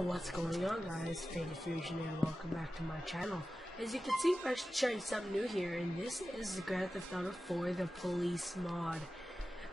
What's going on guys? Faded Fusion and welcome back to my channel. As you can see, I'm trying something new here, and this is the Grand Theft Auto 4 The Police mod.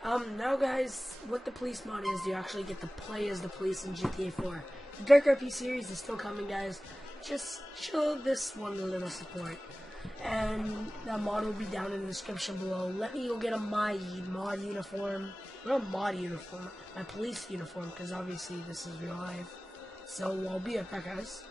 Um, now guys, what the police mod is, you actually get to play as the police in GTA 4. The Dark RP series is still coming guys, just show this one a little support. And that mod will be down in the description below. Let me go get a my mod uniform, not a mod uniform, my police uniform, because obviously this is real life. So I'll be right back, guys.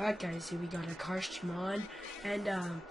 Alright, guys, here we got a costume on, and um,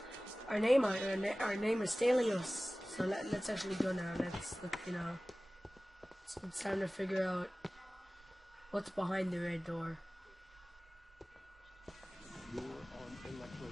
our name our, our name is Stelios. So let, us actually go now. Let's you know, it's, it's time to figure out what's behind the red door.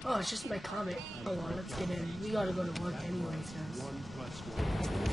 Oh, it's just my comment. Hold on, let's get in. We gotta go to work anyways, guys.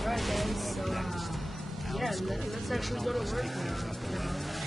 Alright, guys, so, uh, yeah, let, us actually go to work now,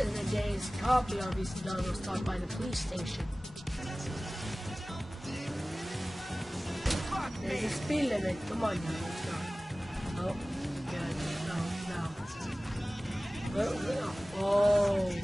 in the day's copy obviously done was taught by the police station. There's a speed limit. Come on now, let's go. Oh, good. Oh, no, no. Oh,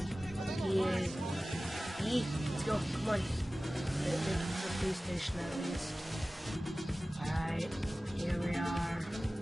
oh. yeah. E, let's go. Come on. There's the police station at least. Alright, here we are.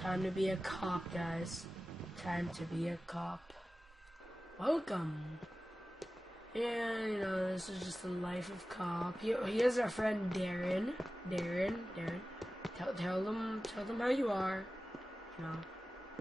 Time to be a cop, guys. Time to be a cop. Welcome. Yeah, you know, this is just the life of cop. He here's our friend Darren. Darren, Darren. Tell, tell them, tell them how you are. You know,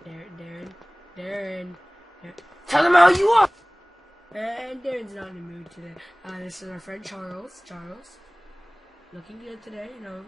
Darren, Darren, Darren. Darren. Tell them how you are! And Darren's not in the mood today. Uh, this is our friend Charles. Charles. Looking good today, you know.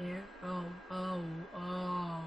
Yeah. Oh, oh, oh.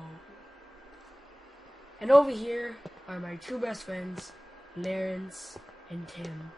And over here are my two best friends, Lawrence and Tim.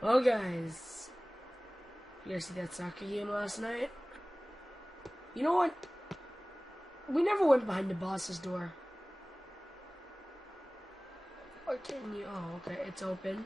Well, guys, you guys see that soccer game last night? You know what? We never went behind the boss's door. Or can you? Oh, okay, it's open.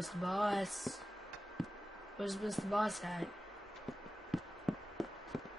Mr. Boss. Where's Mr. Boss at?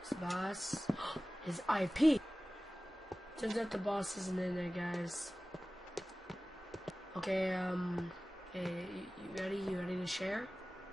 Mr. Boss. His IP. Turns out the boss isn't in there, guys. Okay, um, hey, you ready? You ready to share?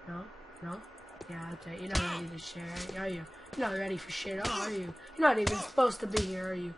No? No? Yeah, okay. You're not ready to share, are you? You're not ready for shit, are you? You're not even supposed to be here, are you?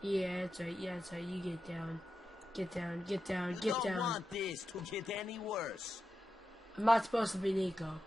Yeah, it's right. Yeah, it's right. You get down. Get down, get down, get don't down. want this to get any worse. I'm not supposed to be Niko.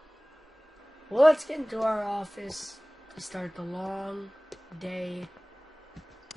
Well, let's get into our office to start the long day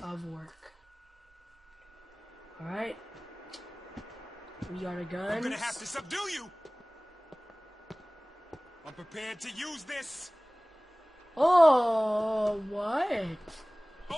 of work. Alright. We got a gun. I'm gonna have to subdue you. I'm prepared to use this. Oh, what?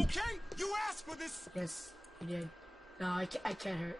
Okay, you asked for this. Yes, you did. No, I can't, I can't hurt.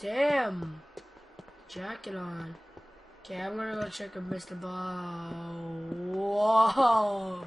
Damn. Jacket on. Okay, I'm gonna go check if Mr. Ball. Whoa.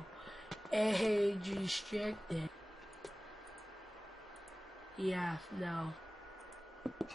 Age restricted. Yeah, no.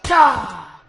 Gah!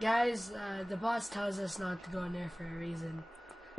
Guys, uh, the boss tells us not to go in there for a reason.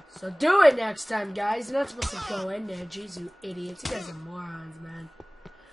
So do it next time, guys. You're not supposed to go in there. Jeez, you idiots. You guys are morons.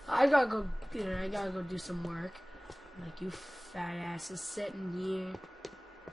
I gotta go, you know, I gotta go do some work. Like, you fat asses sitting here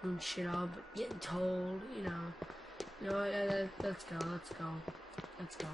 doing shit all but getting told, you know. You know, uh, let's go, let's go. Let's go.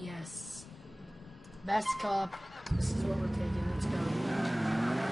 Yes. Best cop. This is what we're taking. Let's go.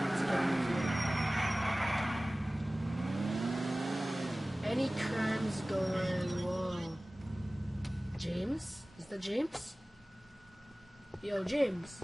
Let's go. Any crimes going? Whoa. James? Is that James? Yo, James.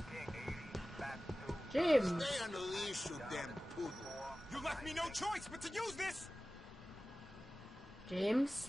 James. Stay on the leash, you damn poodle. You left me no choice but to use this. James.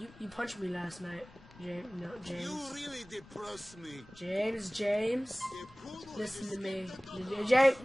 You you punched me last night. James, no, James. You really depress me. James, James. Listen to me. James.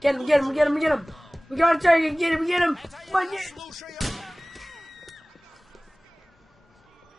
Get him, get him, get him, get him. We gotta take it, get him, get him. Come on, get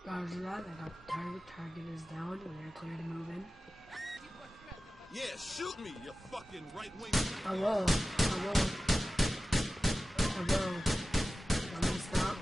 Roger that. I got the target. Target is down. We're clear to move in. Yeah, shoot me, you fucking right wing. I will. I will. I will. Let me stop.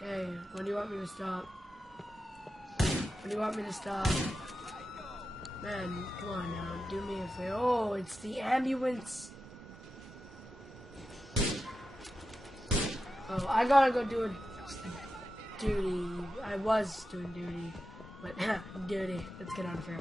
Hey, when do you want me to stop? When do you want me to stop? Man, come on now, do me a favor. Oh, it's the ambulance. Oh, I gotta go do a duty. I was doing duty, but duty. Let's get out of here.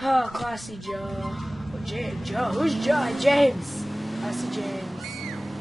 Oh, classy Joe. Oh, James. Joe. Who's Joe? James. Classy James.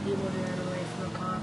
He will ran away from a cop.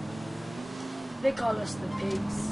They call us the pigs.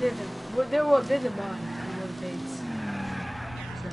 They're the, they're, well, they're the and we're the pigs. So,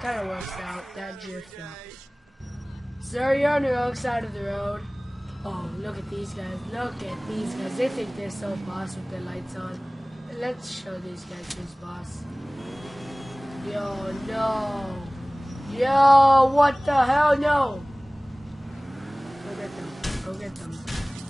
kind of works out. That drift though. Sir, you're on the wrong side of the road. Oh, look at these guys. Look at these guys. They think they're so boss with their lights on. Let's show these guys who's boss. Yo, no. Yo, what the hell? No. Go get them. Go get them.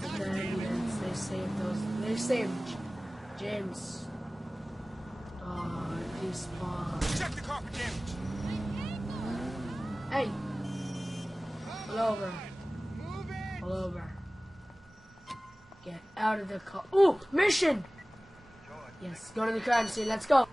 Get the ambulance. They saved those. They saved James. Oh, despawn. Check the car for damage. Hey. Pull over. Over. Get out of the car. Ooh, mission! Yes, go to the crime scene. Let's go.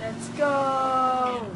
Let's go. Oh.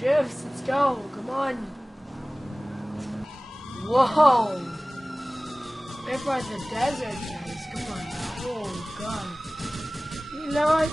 Let's go. Come on. Whoa. We're the desert, guys. Come on. Oh, God. You know what?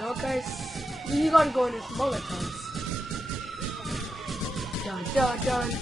Know guys? You gotta go in bullet times. Dun, dun, dun. Do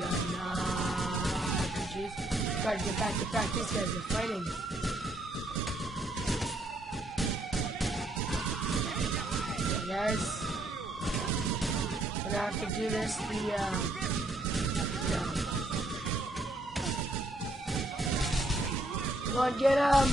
that. Nah, jeez. Gotta get back to practice. Guys are fighting. Okay, guys. We're gonna have to do this the, uh. Come on, get him!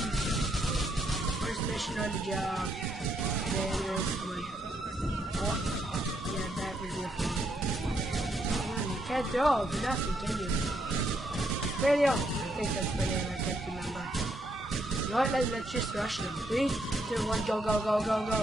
First mission on the job. There throw for nothing, can you? Radio! I think that's radio, I can't remember. You know what, Let, let's just rush them. Three, two, one, go, go, go, go, go.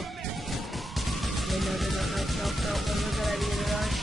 No, no, no, no, no, no, no, no, no, good idea to rush.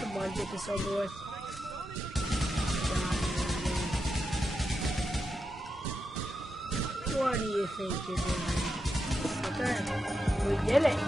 Come on, get this over with. What do you think you're doing? Okay, we did it.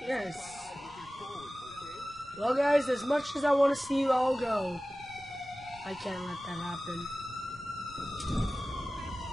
Yes. Well, guys, as much as I want to see you all go, I can't let that happen.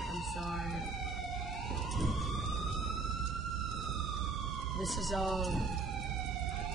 I'm sorry. This is all.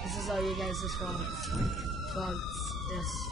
This is all you guys' faults. Faults. Yes.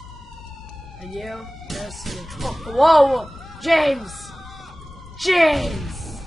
And you? Yes. Oh, whoa! James! James!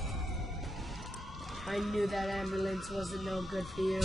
I knew that ambulance wasn't no good for you.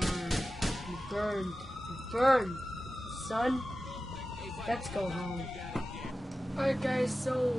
Burn. You burned. You burned. Son, let's go home. Alright guys, so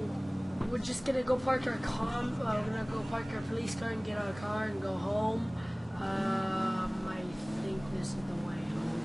we're just gonna go park our car. Uh, we're gonna go park our police car and get our car and go home. Um, I think this is the way home,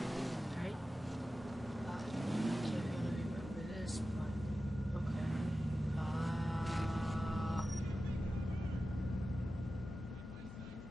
right? Uh, I can't really remember this, but okay. Uh,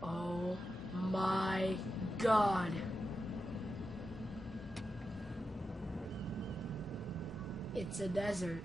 oh my god. It's a desert.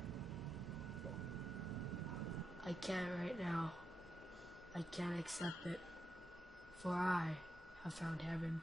I can't right now. I can't accept it. For I have found heaven.